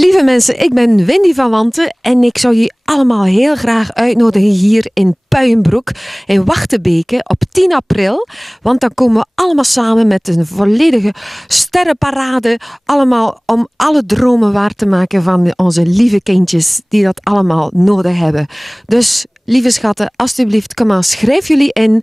Lieve mensen, ik ben Wendy van Wanten en ik zou jullie allemaal heel graag uitnodigen hier in Puienbroek in Wachtebeke op 10 april. Want dan komen we allemaal samen met een volledige sterrenparade. Allemaal om alle dromen waar te maken van onze lieve kindjes die dat allemaal nodig hebben. Dus lieve schatten, alsjeblieft, kom aan, schrijf jullie in.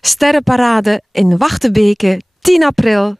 Sterrenparade in Wachtebeke, 10 april.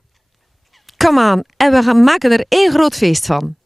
Kom aan, en we gaan maken er één groot feest van.